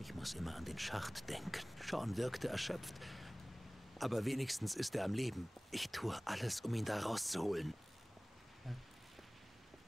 Ich muss immer an den Schacht denken. Sean wirkte erschöpft. Aber wenigstens ist er am Leben. Ich tue alles, um ihn da rauszuholen.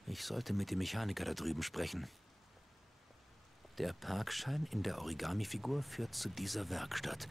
Ich sollte mit dem Mechaniker da drüben sprechen. Der Parkschein in der Origami-Figur führt zu dieser Werkstatt.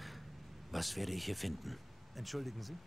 Was werde ich hier finden? Entschuldigen Sie?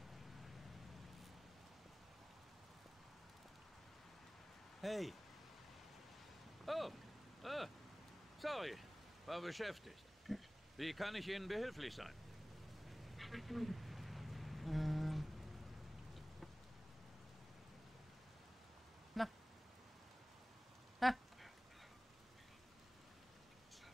Hey, Oh, sorry, war beschäftigt. Wie kann ich Ihnen behilflich sein? Na. Ha.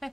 Hey.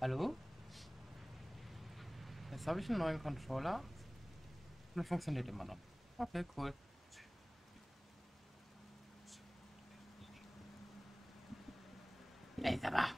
Hallo? Jetzt habe ich einen neuen Controller. Und er funktioniert immer noch. Okay, cool. Ey, sag mal.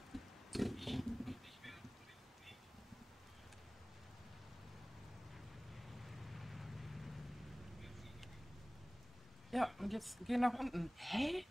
Ja, und jetzt geh nach unten. Hä?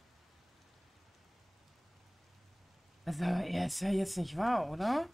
Also, er ist ja jetzt nicht wahr, oder?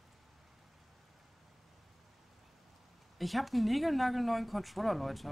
Ich habe einen niegelnagelneuen Controller, Leute.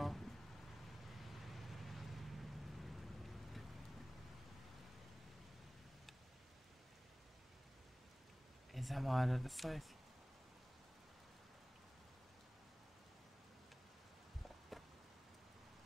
Ey, sag mal, das ist doch.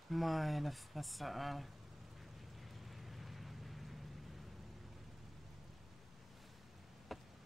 Meine Fresse, ey.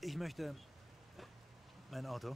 Ich möchte mein Auto.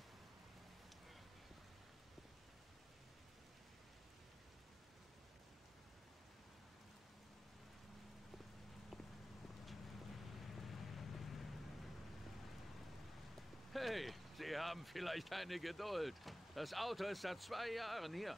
Hey, Sie haben vielleicht eine Geduld. Das Auto ist seit zwei Jahren hier.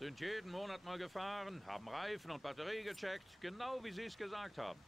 Sind jeden Monat mal gefahren, haben Reifen und Batterie gecheckt, genau wie Sie es gesagt haben.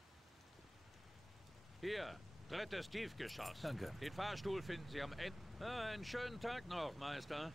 Hier, drittes Tiefgeschoss. Danke. Den Fahrstuhl finden Sie am Ende. Ah, einen schönen Tag noch, Meister.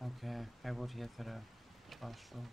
Okay, ja gut, jetzt der Fahrstuhl.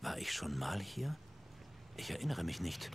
War ich schon mal hier? Ich erinnere mich nicht.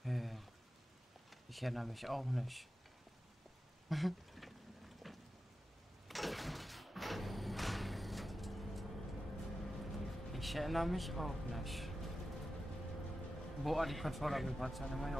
Okay. Ich erinnere mich auch nicht. ich erinnere mich auch nicht. Boah, die Controller-Vibration, die muss ich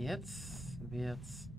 Jetzt wird's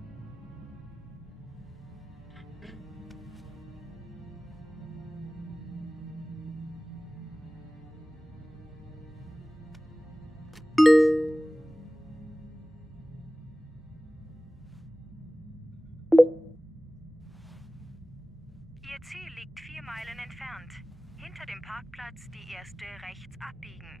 entfernt. Hinter dem Parkplatz die erste rechts abbiegen.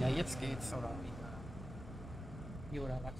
Ja, jetzt geht's, oder wie? Wie oder was?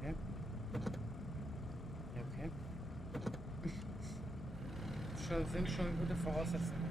Okay. Okay. Sind schon gute Voraussetzungen.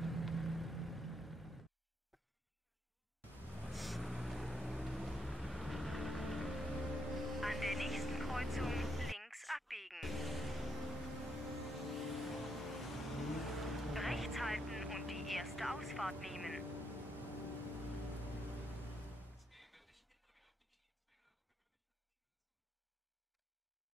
Ausfahrt nehmen.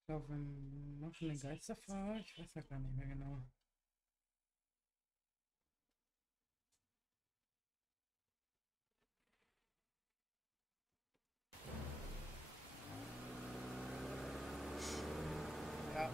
Ich glaube, wir machen den Geisterfahrer. Ich weiß ja gar nicht mehr genau. Ja.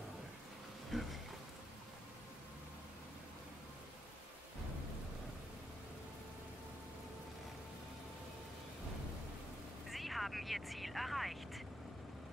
Sie haben Ihr Ziel erreicht.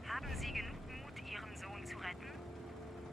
Haben Sie genug Mut, Ihren Sohn zu retten?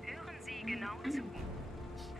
Hören Sie genau zu.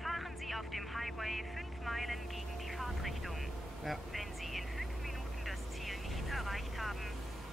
Fahren Sie auf dem Highway fünf Meilen gegen die Fahrtrichtung. Ja. Wenn Sie in fünf Minuten das Ziel nicht erreicht haben,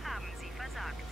haben Sie versagt.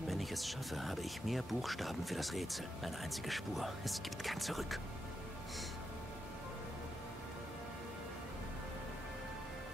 Wenn ich es schaffe, habe ich mehr Buchstaben für das Rätsel. Eine einzige Spur. Es gibt kein Zurück.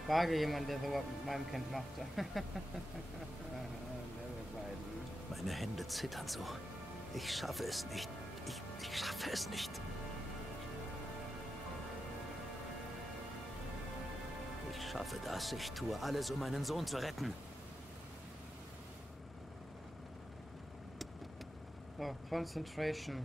Frage jemand, der sowas mit meinem Kind machte. Level beiden. Meine Hände zittern so. Ich schaffe es nicht. Ich, ich schaffe es nicht. Ich schaffe das. Ich tue alles, um meinen Sohn zu retten. So, Concentration.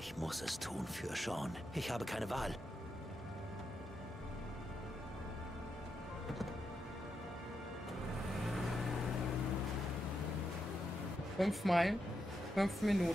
Ich muss es tun für Sean. Ich habe keine Wahl. Fünf Meilen, fünf Minuten.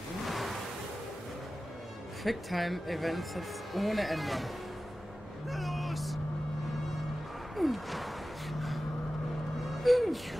Quicktime Events jetzt ohne Ende. Los! Ich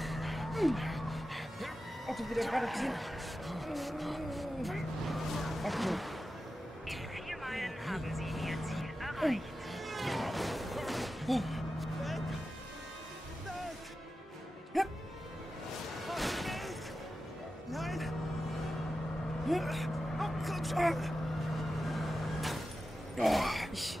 Oh, ich.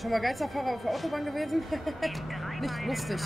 Schon mal Geisterfahrer auf der Autobahn gewesen? Nicht lustig.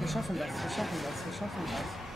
Wir schaffen das, wir schaffen das, wir schaffen das.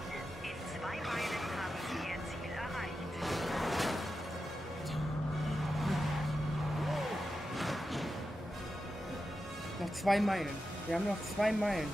Zwei Meilen. Wir haben noch zwei Meilen.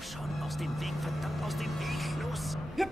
Schon aus dem Weg, verdammt aus dem Weg. Los! Jupp.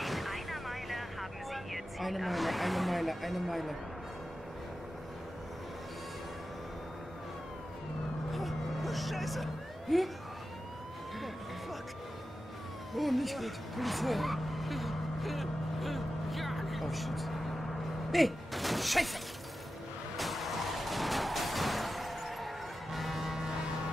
In einer Meile haben Sie Ihr Ziel Eine Meile, eine Meile, eine Meile. Oh, Scheiße! Hm? Fuck! Oh, nicht gut. Polizei. Oh, shit. Nee, scheiße.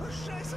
Oh, Scheiße!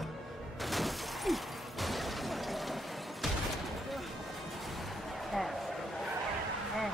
Ah.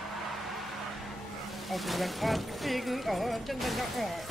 Auto wieder gerade kriegen. Oh, dann, dann, dann,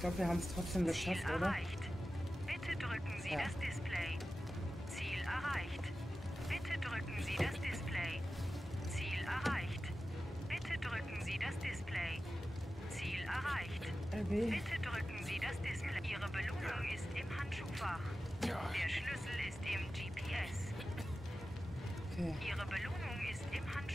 ich glaube, wir haben es trotzdem geschafft, oder?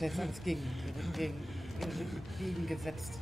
Jetzt alles gegen, gegen, gegen, gegengesetzt.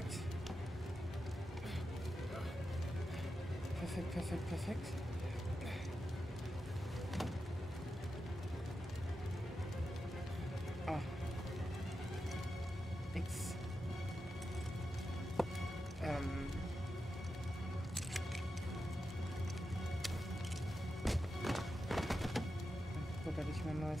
Ich mal neues.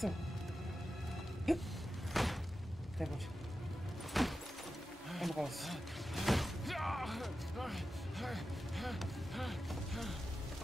So. Sehr gut. Und raus.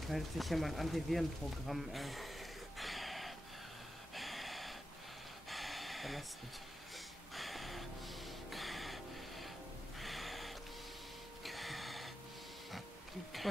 Meldet sich hier mein Antivirenprogramm, äh.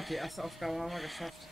Die erste Aufgabe haben wir geschafft.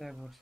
Sehr gut.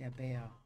Der Bär.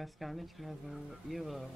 Weiß gar nicht mehr so ihre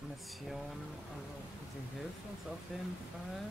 Mission. Also sie hilft uns auf jeden Fall.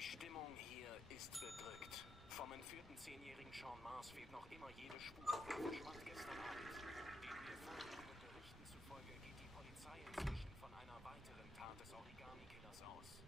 Die Stimmung hier ist bedrückt. Vom entführten zehnjährigen Sean Mars fehlt noch immer jede Spur. Er verschwand gestern Abend. Den mir vorliegenden Berichten zufolge geht die Polizei inzwischen von einer weiteren Tat des Origami-Killers aus.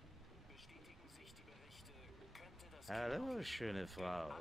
Bestätigen sich die Berichte, könnte das Hallo, schöne Frau.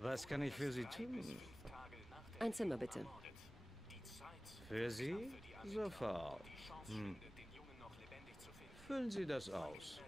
Was kann ich für Sie tun? Ein Zimmer bitte. ermordet. Die Zeit Für Sie? für die Ermittler. Sofort. Die Chance Hm. schwindet, den Jungen noch lebendig zu finden. Füllen Sie das aus.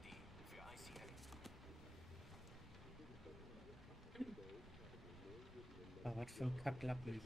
Ah, was für ein Kacklappen.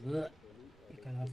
Ekelhaft.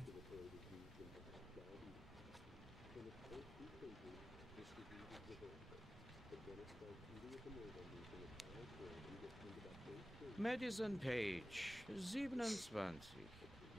Madison Page, 27.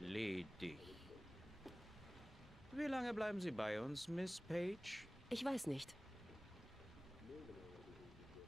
Ledig. Wie lange bleiben Sie bei uns, Miss Page? Ich weiß nicht.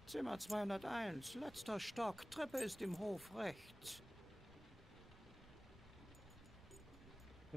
Zimmer 201, letzter Stock. Treppe ist im Hof rechts.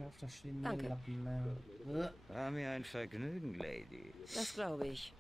Auf das Danke. Lappen. Äh. Bäh. War mir ein Vergnügen, Lady. Das glaube ich.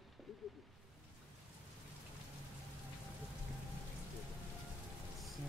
So.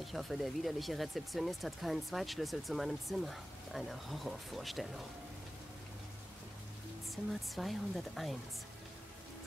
Ich hoffe, der widerliche Rezeptionist hat keinen Zweitschlüssel zu meinem Zimmer. Eine Horrorvorstellung. Zimmer 201.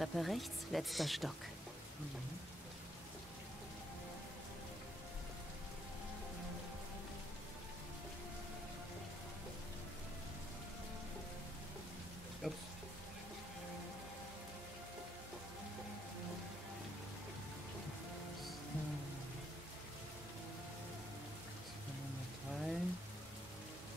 Treppe rechts, letzter Stock.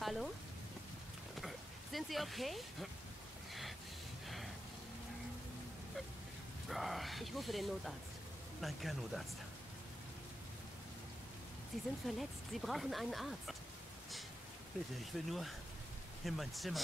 Hallo? Sind Sie okay? Ich rufe den Notarzt. Nein, kein Notarzt. Sie sind verletzt. Sie brauchen einen Arzt. Bitte, ich will nur in mein Zimmer.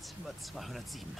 Zimmer 207.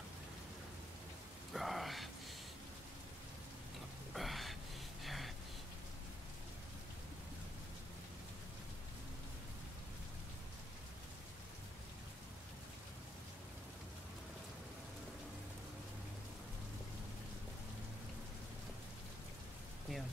Hier.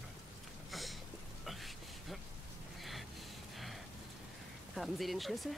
Haben Sie den Schlüssel?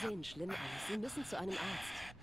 Sie sehen schlimm aus. Sie müssen zu einem Arzt.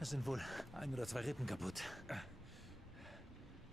Es sind wohl ein oder zwei Rippen kaputt.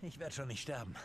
Ich werde schon nicht sterben.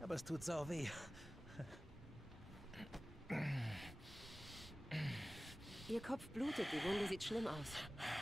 Aber es tut sau weh. Ihr Kopf blutet. Die Wunde sieht schlimm aus. Ah,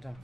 da.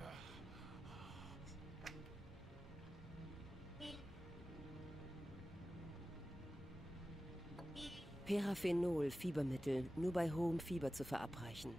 Peraphenol, Fiebermittel, nur bei hohem Fieber zu verabreichen.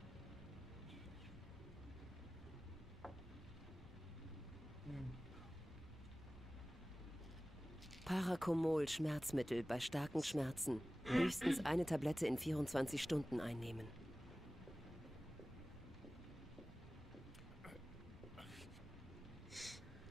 Paracomol, Schmerzmittel bei starken Schmerzen. Höchstens eine Tablette in 24 Stunden einnehmen.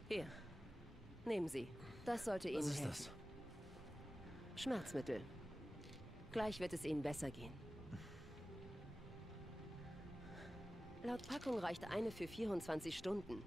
Hier. Nehmen Sie. Das sollte Ihnen Was ist helfen. das? Schmerzmittel. Gleich wird es Ihnen besser gehen. Laut Packung reicht eine für 24 Stunden.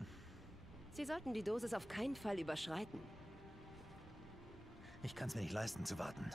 Sie sollten die Dosis auf keinen Fall überschreiten. Ich kann es mir nicht leisten zu warten.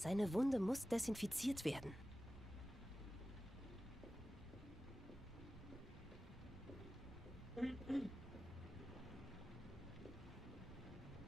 Seine Wunde muss desinfiziert werden.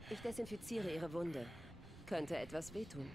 Ich desinfiziere Ihre Wunde. Könnte etwas wehtun.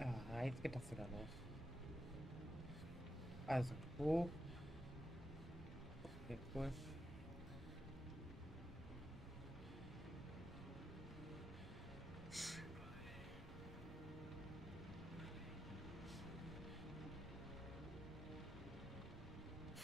Ah, jetzt geht das wieder los. Also, hoch. Okay, cool.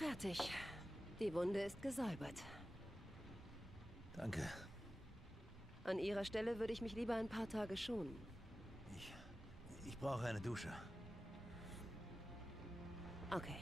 Fertig. Die Wunde ist gesäubert. Danke. An Ihrer Stelle würde ich mich lieber ein paar Tage schonen. Ich, ich brauche eine Dusche. Okay,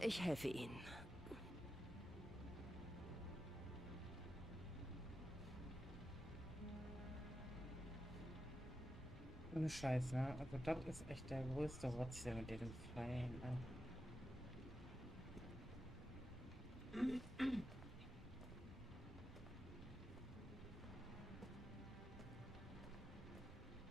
ich helfe Ihnen. Ohne Scheiß, ne? Also das ist echt der größte Rotz hier mit diesem Pfeilen. Ne?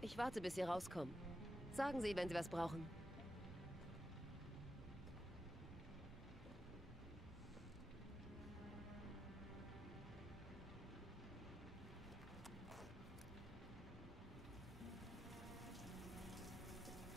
Ich warte, bis Sie rauskommen. Sagen Sie, wenn Sie was brauchen.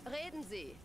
Reden Sie.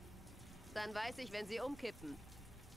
Dann weiß ich, wenn Sie umkippen.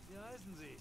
Wie heißen Sie?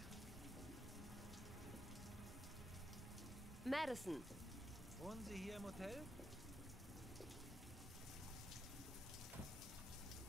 Madison. Wohnen Sie hier im Hotel?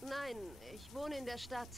Nein, ich wohne in der Stadt.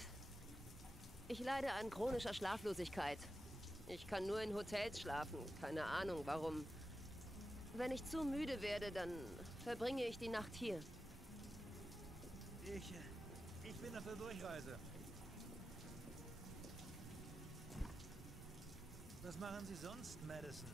Ich leide an chronischer Schlaflosigkeit. Ich kann nur in Hotels schlafen. Keine Ahnung warum. Wenn ich zu müde werde, dann verbringe ich die Nacht hier. Ich, ich bin auf der Durchreise. Was machen Sie sonst, Madison?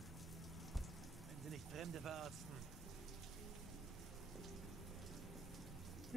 Wenn Sie nicht Fremde verarzten.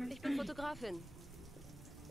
Ich bin Fotografin.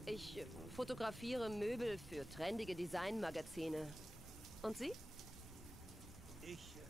Ich fotografiere Möbel für trendige Designmagazine. Und Sie? Ich. äh,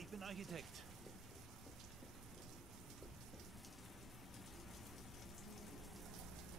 Ich bin Architekt.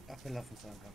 Ach, wir lassen es einfach.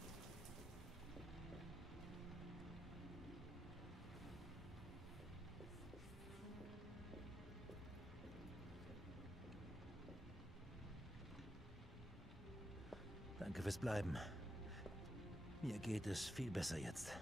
Danke fürs Bleiben. Mir geht es viel besser jetzt.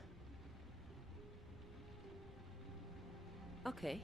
Okay.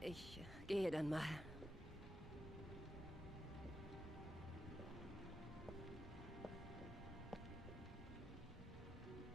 Ich gehe dann mal.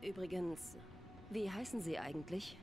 Übrigens, wie heißen Sie eigentlich?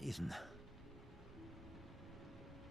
Ethan,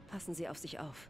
Passen Sie auf sich auf.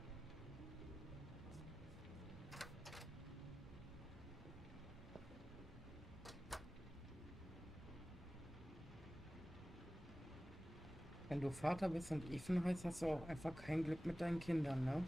Wenn du Vater bist und Ethan heißt, hast du auch einfach kein Glück mit deinen Kindern, ne?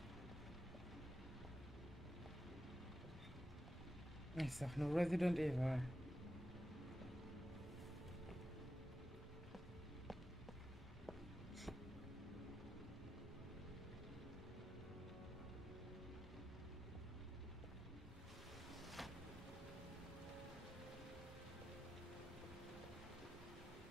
Ich sag nur Resident Evil.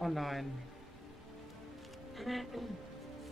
Oh nein.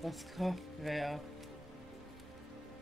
Das Kraftwerk.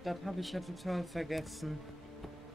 Das habe ich ja total vergessen.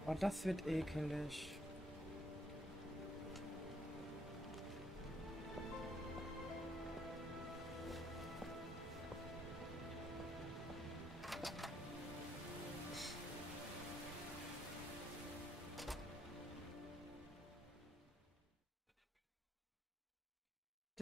Oh, das wird ekelig.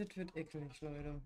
Das wird eklig, Leute.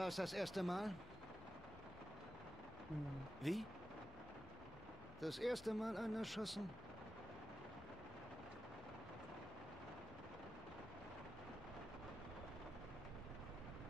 War es das erste Mal? Wie? Das erste Mal einen erschossen?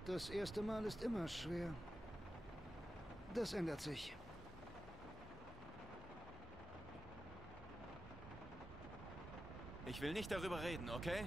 Das erste Mal ist immer schwer. Das ändert sich. Ich will nicht darüber reden, okay?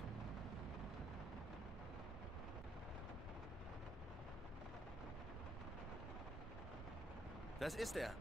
Das ist er.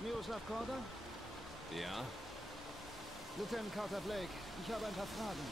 Miroslav Korda? Ja? Lieutenant Carter Blake, ich habe ein paar Fragen.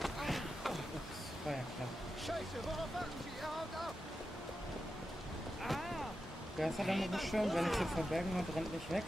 Das war ja klar. Scheiße, worauf warten Sie? Er haut ab! Der ist halt immer schön, wenn ich sie verbergen und rennt nicht weg.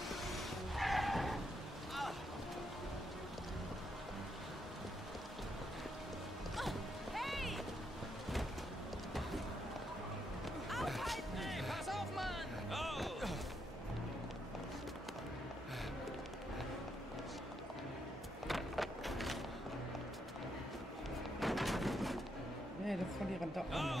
Rente an.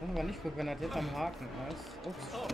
Das ist aber nicht gut, wenn er jetzt am Haken ist. Ups. Oh,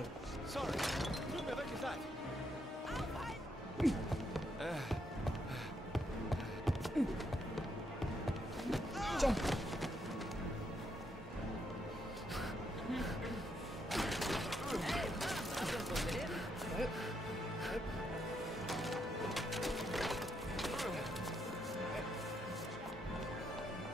sorry. Tut mir wirklich leid.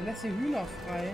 Der lässt die Hühner frei.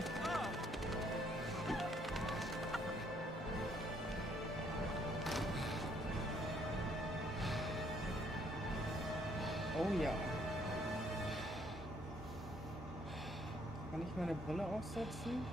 Oh ja. Kann ich meine Brille aufsetzen?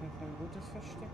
Ein gutes Versteck.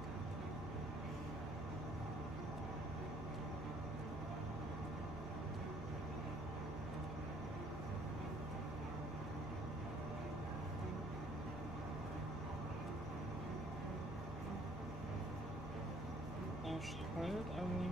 Arschkalt, aber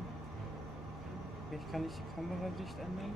ich kann nicht die Kameradicht ändern.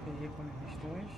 Okay, hier komme ich nicht durch.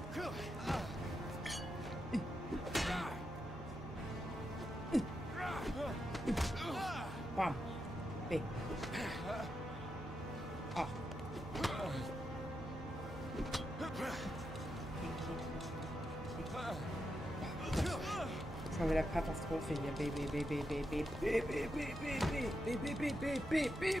Wieder Katastrophe hier. B, B, B, B, B, B, B, B, B, B, B, B, B, B, B, B, B,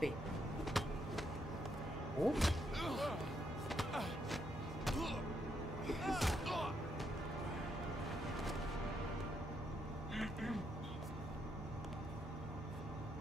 B. Oh.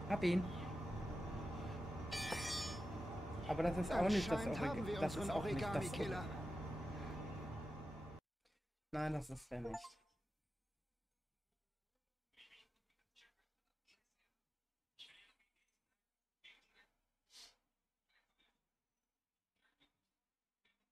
Hab ihn. Aber das ist auch nicht das Origami. Das ist auch nicht das. Origami. Nein, das ist der nicht.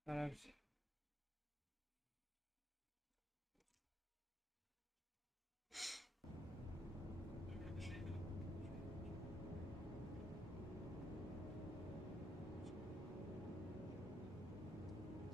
Äh,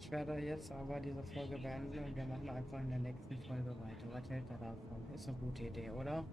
Ich werde jetzt aber diese Folge beenden und wir machen einfach in der nächsten Folge weiter. Was hält er davon? Ist eine gute Idee, oder?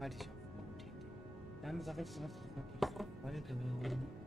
Halte ich für eine gute Idee. Dann sage ich was zur Folge.